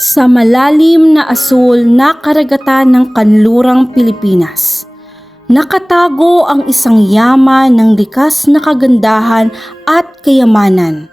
Sa malalim na asul na karagatan ng kanlurang Pilipinas, nakatago ang isang yaman ng likas na kagandahan at kayamanan.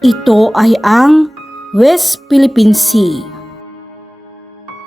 Ito ay ang West Philippine Sea.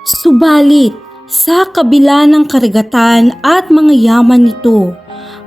Subalit, sa kabila ng karagatan at mga yaman nito,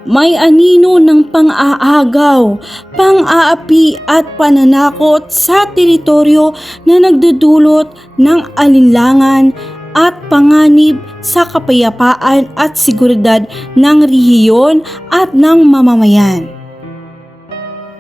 may anino ng pang-aagaw, pang-aapi at pananakot sa teritoryo na nagdudulot ng alinlangan at panganib sa kapayapaan at seguridad ng rehiyon at ng mamamayan.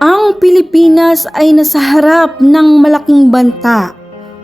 Ang Pilipinas ay nasa harap ng malaking banta.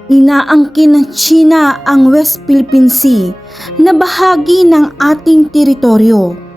Inaangkin ng China ang West Philippine Sea na bahagi ng ating teritoryo.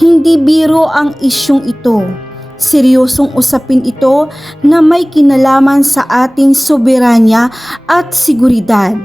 Hindi biro ang isyong ito. Seryosong usapin ito na may kinalaman sa ating soberanya at seguridad.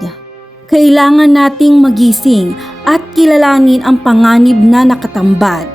Kailangan nating magising at kilalanin ang panganib na nakatambad.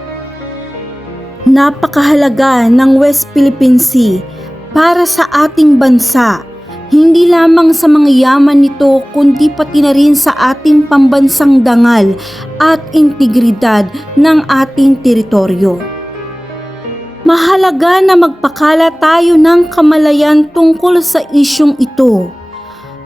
Napakahalaga ng West Philippine Sea para sa ating bansa, hindi lamang sa mga yaman nito kundi pati na rin sa ating pambansang dangal at integridad ng ating teritoryo. Mahalaga na magpakala tayo ng kamalayan tungkol sa isyong ito.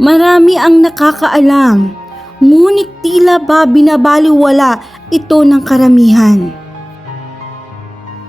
Marami ang nakakaalam, ngunit tila ba binabaliwala ito ng karamihan.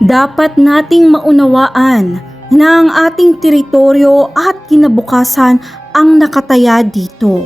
Dapat nating maunawaan ang ating teritoryo at kinabukasan ang nakataya dito.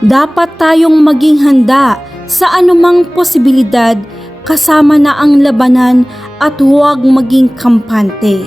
Dapat tayong maging handa sa anumang posibilidad kasama na ang labanan at huwag maging kampante.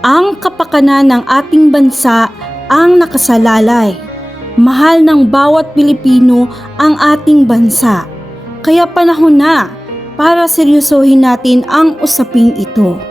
Ang kapakanan ng ating bansa ang nakasalalay. Mahal ng bawat Pilipino ang ating bansa. Kaya panahon na para seryosohin natin ang usaping ito.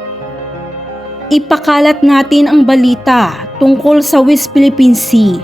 Ipakalat natin ang balita tungkol sa West Philippine Sea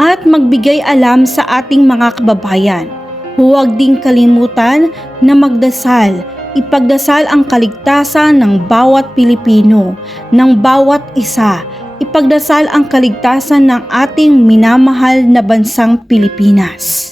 at magbigay alam sa ating mga kababayan. Huwag ding kalimutan na magdasal. Ipagdasal ang kaligtasan ng bawat Pilipino, ng bawat isa. Ipagdasal ang kaligtasan ng ating minamahal na bansang Pilipinas.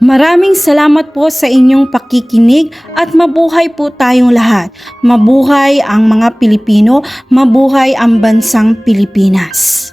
Maraming salamat po sa inyong pakikinig at mabuhay po tayong lahat. Mabuhay ang mga Pilipino, mabuhay ang bansang Pilipinas.